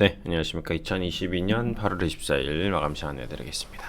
네, 안녕하십니까. 2022년 8월 24일 마감 시간 내드리겠습니다.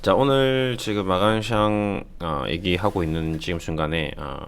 자, 오늘 지금 마감 시장 어, 얘기하고 있는 지금 순간에 어,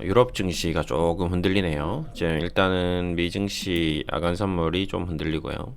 유럽 증시가 조금 흔들리네요. 이제 일단은 미 증시 야간 선물이 좀 흔들리고요.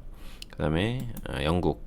그다음에 어, 영국,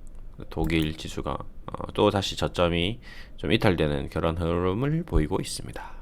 독일 지수가 어, 또 다시 저점이 좀 이탈되는 그런 흐름을 보이고 있습니다.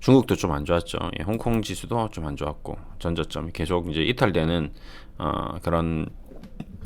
중국도 좀 안 좋았죠. 예, 홍콩 지수도 좀 안 좋았고 전저점이 계속 이제 이탈되는 어, 그런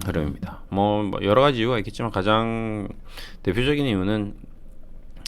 흐름입니다. 뭐, 뭐 여러 가지 이유가 있겠지만 가장 대표적인 이유는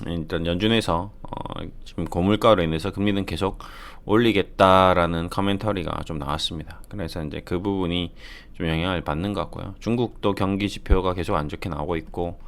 일단 연준에서 어, 지금 고물가로 인해서 금리는 계속 올리겠다라는 커멘터리가 좀 나왔습니다. 그래서 이제 그 부분이 좀 영향을 받는 것 같고요. 중국도 경기 지표가 계속 안 좋게 나오고 있고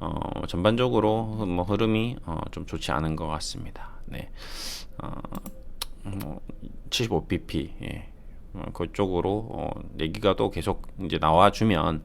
어, 전반적으로 뭐 흐름이 어, 좀 좋지 않은 것 같습니다. 네. 어, 뭐 75bp 예. 어, 그쪽으로 어, 얘기가 또 계속 이제 나와주면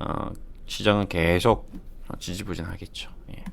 어, 시장은 계속 지지부진하겠죠. 예.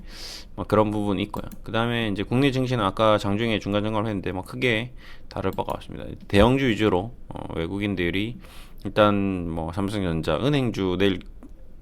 뭐 그런 부분이 있고요. 그 다음에 이제 국내 증시는 아까 장중에 중간 점검을 했는데 뭐 크게 다를 바가 없습니다. 대형주 위주로 어, 외국인들이 일단 뭐 삼성전자, 은행주 내일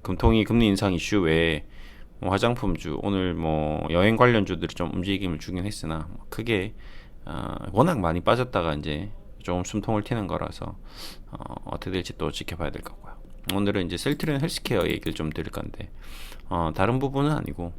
금통위 금리 인상 이슈 외에 뭐 화장품주 오늘 뭐 여행 관련주들이 좀 움직임을 주긴 했으나 뭐 크게 어, 워낙 많이 빠졌다가 이제 좀 숨통을 튀는 거라서 어, 어떻게 될지 또 지켜봐야 될 거고요. 오늘은 이제 셀트리온 헬스케어 얘기를 좀 드릴 건데 어, 다른 부분은 아니고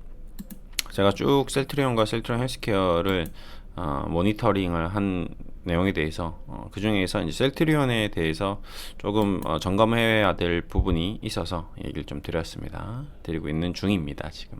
제가 쭉 셀트리온과 셀트리온 헬스케어를 어, 모니터링을 한 내용에 대해서 어, 그 중에서 이제 셀트리온에 대해서 조금 어, 점검해야 될 부분이 있어서 얘기를 좀 드렸습니다. 드리고 있는 중입니다. 지금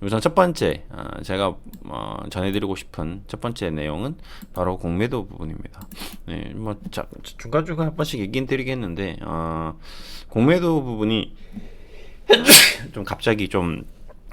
우선 첫 번째 어, 제가 어, 전해드리고 싶은 첫 번째 내용은 바로 공매도 부분입니다. 네, 뭐 자, 중간 중간 한 번씩 얘기는 드리겠는데 어, 공매도 부분이 좀 갑자기 좀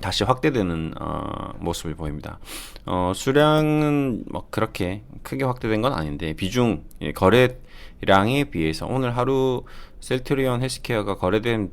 다시 확대되는 어, 모습을 보입니다. 어, 수량은 뭐 그렇게 크게 확대된 건 아닌데 비중 예, 거래량에 비해서 오늘 하루 셀트리온 헬스케어가 거래된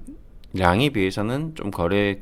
량에 비해서는 좀 거래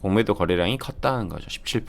공매도 거래량이 컸다는 거죠. 17%,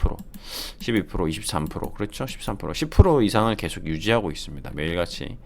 12%, 23% 그렇죠? 13% 10% 이상을 계속 유지하고 있습니다. 매일같이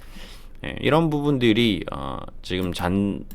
예, 이런 부분들이 어, 지금 잔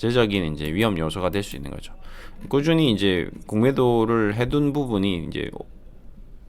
재적인 이제 위험 요소가 될 수 있는 거죠. 꾸준히 이제 공매도를 해둔 부분이 이제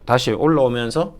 다시 올라오면서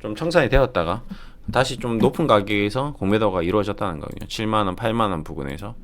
좀 청산이 되었다가 다시 좀 높은 가격에서 공매도가 이루어졌다는 거거든요. 7만 원, 8만 원 부근에서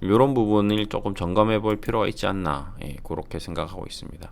이런 부분을 조금 점검해 볼 필요가 있지 않나 예, 그렇게 생각하고 있습니다.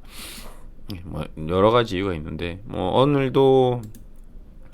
예, 뭐 여러 가지 이유가 있는데 뭐 오늘도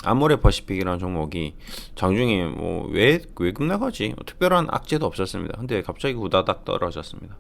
아모레 퍼시픽이라는 종목이 장중에 뭐왜왜 급락하지 특별한 악재도 없었습니다. 근데 갑자기 후다닥 떨어졌습니다.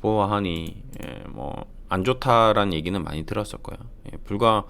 보아하니 예, 뭐안 좋다라는 얘기는 많이 들었었고요. 예, 불과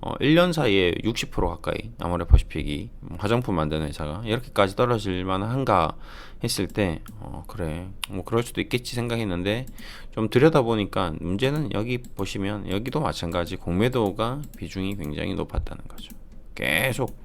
어, 1년 사이에 60% 가까이 아모레 퍼시픽이 화장품 만드는 회사가 이렇게까지 떨어질 만한가 했을 때 어, 그래 뭐 그럴 수도 있겠지 생각했는데 좀 들여다보니까 문제는 여기 보시면 여기도 마찬가지 공매도가 비중이 굉장히 높았다는 거죠. 계속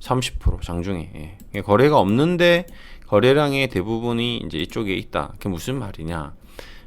30% 장중에 예. 거래가 없는데 거래량의 대부분이 이제 이쪽에 있다. 그게 무슨 말이냐?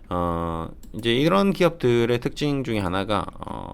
어, 이제 이런 기업들의 특징 중에 하나가 어,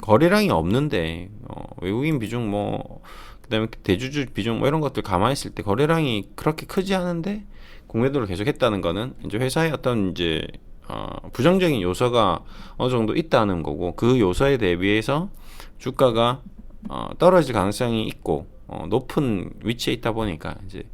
거래량이 없는데 어, 외국인 비중 뭐 그다음에 대주주 비중 뭐 이런 것들 감안했을 때 거래량이 그렇게 크지 않은데 공매도를 계속했다는 거는 이제 회사의 어떤 이제 어, 부정적인 요소가 어느 정도 있다는 거고 그 요소에 대비해서 주가가 어, 떨어질 가능성이 있고 어, 높은 위치에 있다 보니까 이제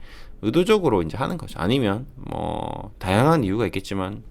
의도적으로 이제 하는 거죠. 아니면 뭐 다양한 이유가 있겠지만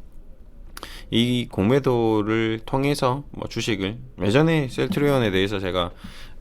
이 공매도를 통해서 뭐 주식을 예전에 셀트리온에 대해서 제가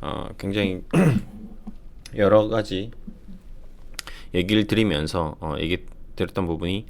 어, 굉장히 여러 가지 얘기를 드리면서 어, 얘기 드렸던 부분이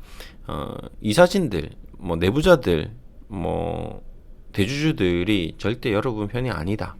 어, 이사진들 뭐 내부자들 뭐 대주주들이 절대 여러분 편이 아니다.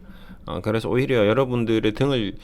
어, 그래서 오히려 여러분들의 등을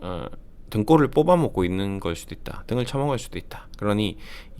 어, 등골을 뽑아먹고 있는 걸 수도 있다. 등을 쳐먹을 수도 있다. 그러니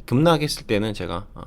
급락했을 때는 제가 어,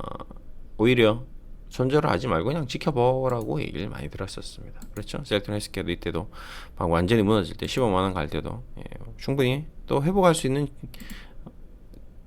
오히려 손절을 하지 말고 그냥 지켜보라고 얘기를 많이 들었었습니다. 그렇죠? 셀트론 헬스케어도 이때도 막 완전히 무너질 때 15만 원 갈 때도 예, 충분히 또 회복할 수 있는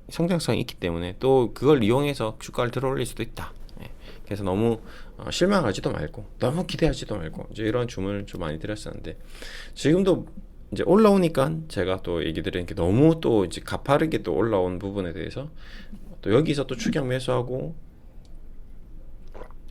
성장성이 있기 때문에 또 그걸 이용해서 주가를 들어올릴 수도 있다. 그래서 너무 어, 실망하지도 말고 너무 기대하지도 말고 이제 이런 주문을 좀 많이 드렸었는데 지금도 이제 올라오니까 제가 또 얘기 드리는 게 너무 또 이제 가파르게 또 올라온 부분에 대해서 또 여기서 또 추격 매수하고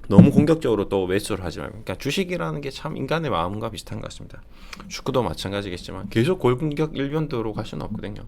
너무 공격적으로 또 매수를 하지 말고 그러니까 주식이라는 게 참 인간의 마음과 비슷한 것 같습니다. 축구도 마찬가지겠지만 계속 골공격 일변도로 갈 수는 없거든요.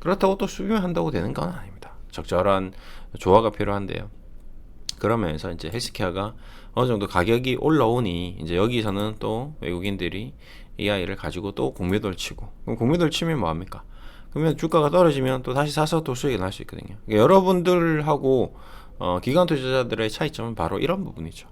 그렇다고 또 수비만 한다고 되는 건 아닙니다. 적절한 조화가 필요한데요. 그러면서 이제 헬스케어가 어느 정도 가격이 올라오니 이제 여기서는 또 외국인들이 이 아이를 가지고 또 공매도를 치고 그럼 공매도를 치면 뭐합니까? 그러면 주가가 떨어지면 또 다시 사서 또 수익이 날 수 있거든요. 그러니까 여러분들하고 어, 기관 투자자들의 차이점은 바로 이런 부분이죠.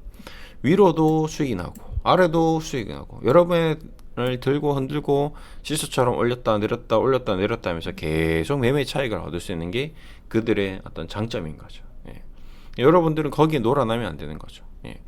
위로도 수익이 나고 아래도 수익이 나고 여러분을 들고 흔들고 시수처럼 올렸다 내렸다 올렸다 내렸다 하면서 계속 매매 차익을 얻을 수 있는 게 그들의 어떤 장점인 거죠. 예. 여러분들은 거기에 놀아나면 안 되는 거죠. 예.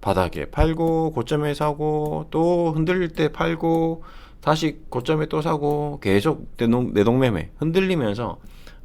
바닥에 팔고 고점에 사고 또 흔들릴 때 팔고 다시 고점에 또 사고 계속 내동, 내동매매 흔들리면서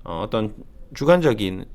어, 어떤 주관적인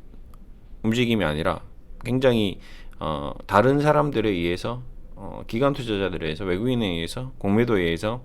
움직임이 아니라 굉장히 어, 다른 사람들에 의해서 어, 기관 투자자들에 의해서 외국인에 의해서 공매도에 의해서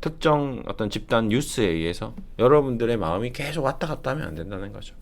특정 어떤 집단 뉴스에 의해서 여러분들의 마음이 계속 왔다 갔다 하면 안 된다는 거죠.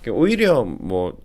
그러니까 오히려 뭐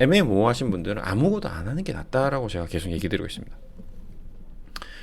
애매모호하신 분들은 아무것도 안 하는 게 낫다라고 제가 계속 얘기 드리고 있습니다.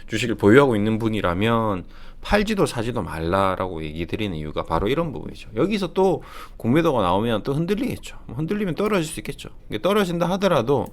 주식을 보유하고 있는 분이라면 팔지도 사지도 말라라고 얘기 드리는 이유가 바로 이런 부분이죠. 여기서 또 공매도가 나오면 또 흔들리겠죠. 뭐 흔들리면 떨어질 수 있겠죠. 떨어진다 하더라도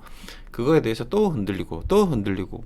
그거에 대해서 또 흔들리고 또 흔들리고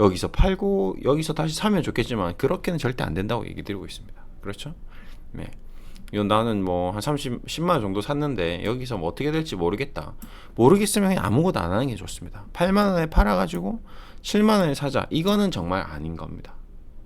여기서 팔고 여기서 다시 사면 좋겠지만 그렇게는 절대 안 된다고 얘기 드리고 있습니다. 그렇죠? 네. 이건 나는 뭐 한 30, 10만 원 정도 샀는데 여기서 뭐 어떻게 될지 모르겠다. 모르겠으면 아무것도 안 하는 게 좋습니다. 8만 원에 팔아가지고 7만 원에 사자. 이거는 정말 아닌 겁니다.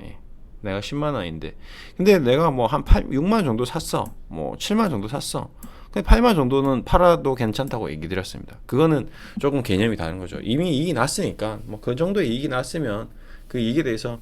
예. 내가 10만 원인데. 근데 내가 뭐 한 8, 6만 원 정도 샀어. 뭐 7만 원 정도 샀어. 근데 8만 원 정도는 팔아도 괜찮다고 얘기 드렸습니다. 그거는 조금 개념이 다른 거죠. 이미 이익이 났으니까 뭐 그 정도의 이익이 났으면 그 이익에 대해서 어,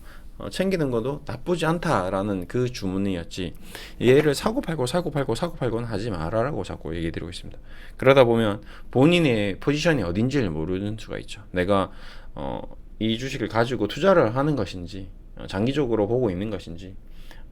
챙기는 것도 나쁘지 않다라는 그 주문이었지 얘를 사고 팔고 사고 팔고 사고 팔고는 하지 마라라고 자꾸 얘기 드리고 있습니다. 그러다 보면 본인의 포지션이 어딘지를 모르는 수가 있죠. 내가 어, 이 주식을 가지고 투자를 하는 것인지 어, 장기적으로 보고 있는 것인지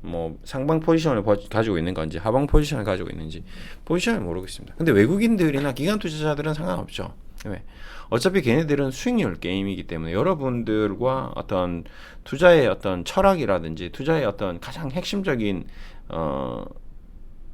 뭐 상방 포지션을 버, 가지고 있는 건지 하방 포지션을 가지고 있는지 포지션을 모르겠습니다. 근데 외국인들이나 기관 투자자들은 상관없죠. 왜? 어차피 걔네들은 수익률 게임이기 때문에 여러분들과 어떤 투자의 어떤 철학이라든지 투자의 어떤 가장 핵심적인 어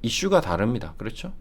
이슈가 다릅니다. 그렇죠?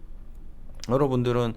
여러분들은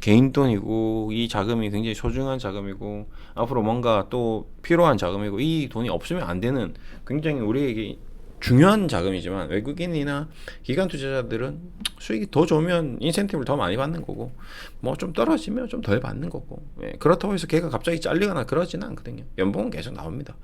개인 돈이고 이 자금이 굉장히 소중한 자금이고 앞으로 뭔가 또 필요한 자금이고 이 돈이 없으면 안 되는 굉장히 우리에게 중요한 자금이지만 외국인이나 기관 투자자들은 수익이 더 좋으면 인센티브를 더 많이 받는 거고 뭐 좀 떨어지면 좀 덜 받는 거고 예, 그렇다고 해서 걔가 갑자기 잘리거나 그러지는 않거든요. 연봉은 계속 나옵니다.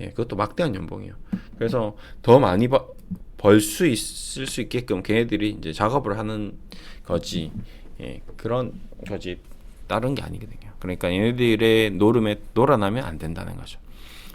예, 그것도 막대한 연봉이에요. 그래서 더 많이 벌 수 있을 수 있게끔 걔네들이 이제 작업을 하는 거지 예, 그런 거지 다른 게 아니거든요. 그러니까 얘네들의 노름에 놀아나면 안 된다는 거죠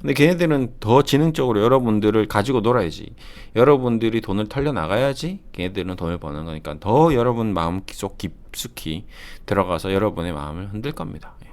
근데 걔네들은 더 지능적으로 여러분들을 가지고 놀아야지. 여러분들이 돈을 털려 나가야지 걔네들은 돈을 버는 거니까 더 여러분 마음 속 깊숙이 들어가서 여러분의 마음을 흔들 겁니다. 예.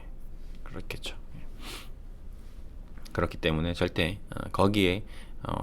그렇겠죠. 예. 그렇기 때문에 절대 어, 거기에 어,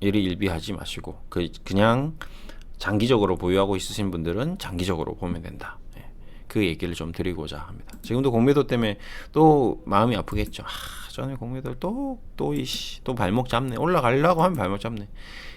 일희일비하지 마시고 그 그냥 장기적으로 보유하고 있으신 분들은 장기적으로 보면 된다. 예. 그 얘기를 좀 드리고자 합니다. 지금도 공매도 때문에 또 마음이 아프겠죠. 아, 전에 공매도를 또또 이씨 또 발목 잡네 올라가려고 하면 발목 잡네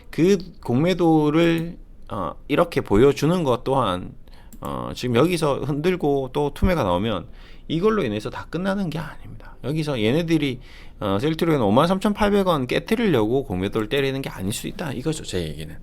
그 공매도를 어, 이렇게 보여주는 것 또한 어, 지금 여기서 흔들고 또 투매가 나오면 이걸로 인해서 다 끝나는 게 아닙니다. 여기서 얘네들이 어, 셀트리온 53,800원 깨뜨리려고 공매도를 때리는 게 아닐 수 있다. 이거죠, 제 얘기는.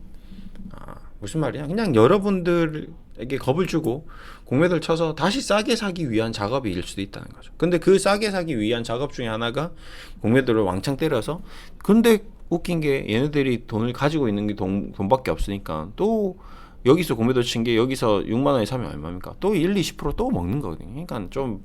아, 무슨 말이야? 그냥 여러분들 에게 겁을 주고 공매도를 쳐서 다시 싸게 사기 위한 작업일 수도 있다는 거죠. 근데 그 싸게 사기 위한 작업 중에 하나가 공매도를 왕창 때려서 근데 웃긴 게 얘네들이 돈을 가지고 있는 게 돈, 돈밖에 없으니까 또 여기서 공매도 친 게 여기서 6만 원에 사면 얼마입니까? 또 1, 20%또 먹는 거거든요. 그러니까 좀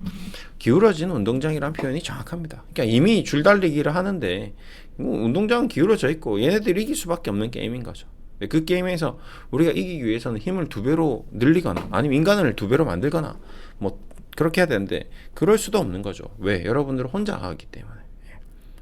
기울어진 운동장이란 표현이 정확합니다. 그러니까 이미 줄달리기를 하는데 뭐 운동장은 기울어져 있고 얘네들이 이길 수밖에 없는 게임인 거죠. 그 게임에서 우리가 이기기 위해서는 힘을 두 배로 늘리거나 아니면 인간을 두 배로 만들거나 뭐 그렇게 해야 되는데 그럴 수도 없는 거죠. 왜? 여러분들 혼자 하기 때문에. 예.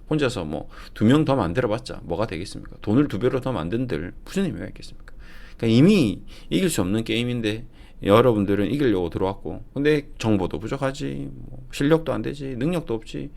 혼자서 뭐 두 명 더 만들어봤자 뭐가 되겠습니까? 돈을 두 배로 더 만든들 무슨 의미가 있겠습니까? 그러니까 이미 이길 수 없는 게임인데 여러분들은 이기려고 들어왔고 근데 정보도 부족하지 뭐 실력도 안 되지 능력도 없지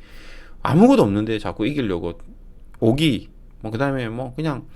아무것도 없는데 자꾸 이기려고 오기 뭐 그다음에 뭐 그냥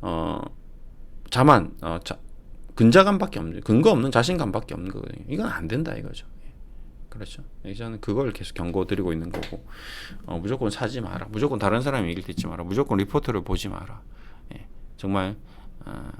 어 자만 어 자, 근자감밖에 없는 근거 없는 자신감밖에 없는 거거든요. 이건 안 된다 이거죠. 예. 그렇죠. 예, 저는 그걸 계속 경고드리고 있는 거고 어, 무조건 사지 마라. 무조건 다른 사람이 얘기를 듣지 마라. 무조건 리포트를 보지 마라. 예. 정말 어,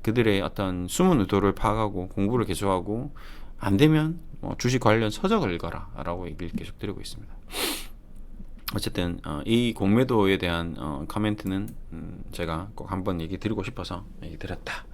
그들의 어떤 숨은 의도를 파악하고 공부를 계속하고 안 되면 뭐 주식 관련 서적을 읽어라라고 얘기를 계속 드리고 있습니다. 어쨌든 어, 이 공매도에 대한 어, 코멘트는 음, 제가 꼭 한번 얘기 드리고 싶어서 얘기 드렸다.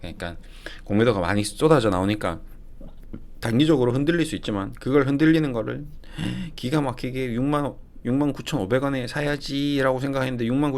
그러니까 공매도가 많이 쏟아져 나오니까 단기적으로 흔들릴 수 있지만 그걸 흔들리는 거를 기가 막히게 6만 6만 9,500원에 사야지라고 생각했는데 6만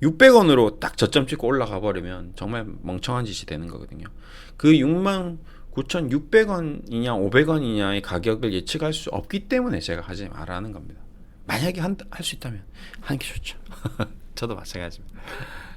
9,600원으로 딱 저점 찍고 올라가 버리면 정말 멍청한 짓이 되는 거거든요. 그 6만 9,600원이냐 500원이냐의 가격을 예측할 수 없기 때문에 제가 하지 말라는 겁니다. 만약에 할 수 있다면 하는 게 좋죠. 저도 마찬가지입니다.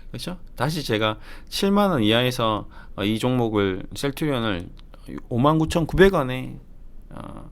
그렇죠? 다시 제가 7만 원 이하에서 어, 이 종목을 셀트리온을 59,900원에 어,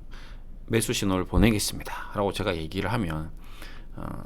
매수 신호를 보내겠습니다.라고 제가 얘기를 하면 어,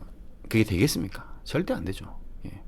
그게 되겠습니까? 절대 안 되죠. 예.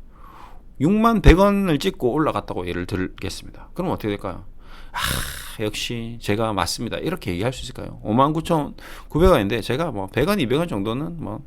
6만 100원을 찍고 올라갔다고 예를 들겠습니다. 그럼 어떻게 될까요? 아, 역시 제가 맞습니다. 이렇게 얘기할 수 있을까요? 59,900원인데 제가 뭐 100원, 200원 정도는 뭐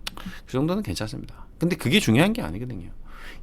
그 정도는 괜찮습니다. 근데 그게 중요한 게 아니거든요.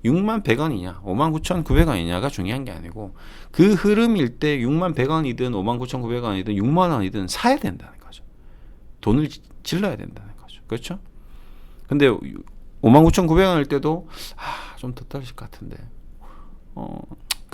6만 100원이냐, 5만 9,900원이냐가 중요한 게 아니고 그 흐름일 때 6만 100원이든 5만 9,900원이든 6만 원이든 사야 된다는 거죠. 돈을 질러야 된다는 거죠. 그렇죠? 근데 5만 9,900원일 때도 아, 좀더 떨어질 것 같은데. 어,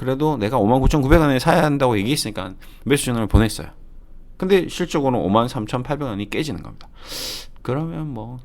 그래도 내가 5만 9,900원에 사야 한다고 얘기했으니까 매수 전화를 보냈어요. 근데 실적으로 5만 3,800원이 깨지는 겁니다. 그러면 뭐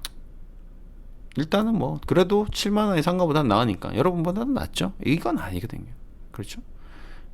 일단은 뭐 그래도 7만 원의 상가보다는 나으니까 여러분보다는 낫죠. 이건 아니거든요. 그렇죠?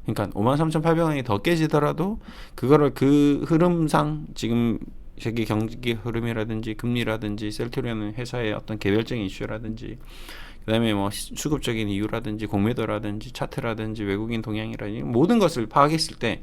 그러니까 5만 3,800원이 더 깨지더라도 그거를 그 흐름상 지금 세계 경기 흐름이라든지 금리라든지 셀트리온 회사의 어떤 개별적인 이슈라든지 그다음에 뭐 수급적인 이유라든지 공매도라든지 차트라든지 외국인 동향이라든지 모든 것을 파악했을 때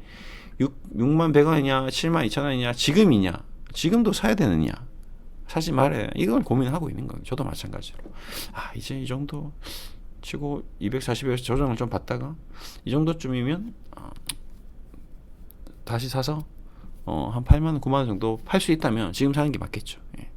6, 6만 100원이냐 7만 2천 원이냐 지금이냐 지금도 사야 되느냐 사실 말해 이걸 고민하고 있는 거예요. 저도 마찬가지로 아 이제 이 정도 치고 240에서 조정을 좀 받다가 이 정도쯤이면 어, 다시 사서 어, 한 8만 원, 9만 원 정도 팔 수 있다면 지금 사는 게 맞겠죠. 예.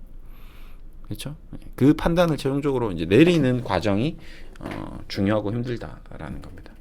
그렇죠? 그 판단을 최종적으로 이제 내리는 과정이 어, 중요하고 힘들다라는 겁니다.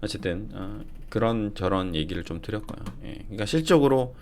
어쨌든 어, 그런 저런 얘기를 좀 드렸고요. 예. 그러니까 실적으로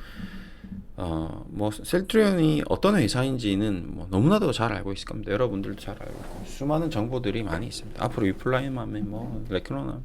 어, 뭐 셀트리온이 어떤 회사인지는 뭐 너무나도 잘 알고 있을 겁니다. 여러분들도 잘 알고 있고 수많은 정보들이 많이 있습니다. 앞으로 위플라이맘에 뭐 레크로나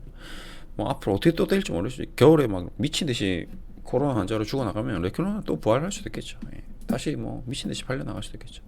뭐 앞으로 어떻게 또 될지 모르죠. 겨울에 막 미친 듯이 코로나 환자로 죽어나가면 레크로나 또 부활할 수도 있겠죠. 예. 다시 뭐 미친 듯이 팔려 나갈 수도 있겠죠.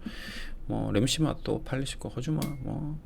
뭐 렘시마 또 있고 허주마 뭐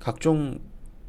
각종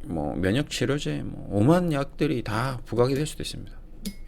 뭐 면역 치료제 뭐 오만 약들이 다 부각이 될 수도 있습니다.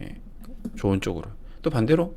예. 좋은 쪽으로. 또 반대로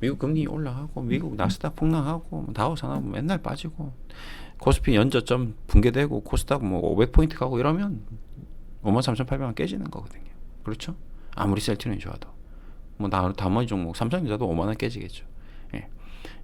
미국 금리 올라가고 미국 나스닥 폭락하고 뭐 다우 산업 맨날 빠지고 코스피 연저점 붕괴되고 코스닥 뭐 500포인트 가고 이러면 53,800원 깨지는 거거든요. 그렇죠? 아무리 셀트리온이 좋아도 뭐 나, 나머지 종목 삼성전자도 5만 원 깨지겠죠.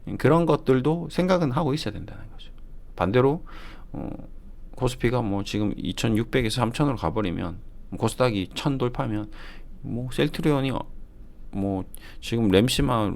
예. 그런 것들도 생각은 하고 있어야 된다는 거죠. 반대로 어, 코스피가 뭐 지금 2,600에서 3,000으로 가버리면 코스닥이 1,000 돌파하면 뭐 셀트리온이 뭐 지금 램시마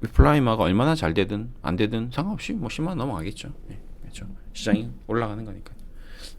위플라이마가 얼마나 잘 되든 안 되든 상관없이 뭐 10만 원 넘어가겠죠. 예, 그렇죠. 시장이 올라가는 거니까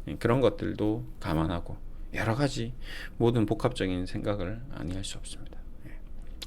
예, 그런 것들도 감안하고 여러 가지 모든 복합적인 생각을 아니할 수 없습니다.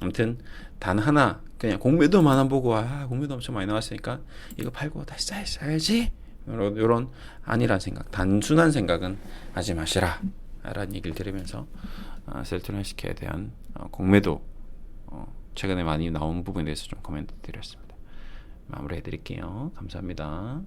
예. 아무튼 단 하나 그냥 공매도만 안 보고 아 공매도 엄청 많이 나왔으니까 이거 팔고 다시 사야 사야지 이런, 이런 아니란 생각 단순한 생각은 하지 마시라 라는 얘기를 드리면서 아, 셀트론 헬스케어에 대한 어, 공매도 어, 최근에 많이 나온 부분에 대해서 좀 코멘트 드렸습니다. 마무리해 드릴게요. 감사합니다.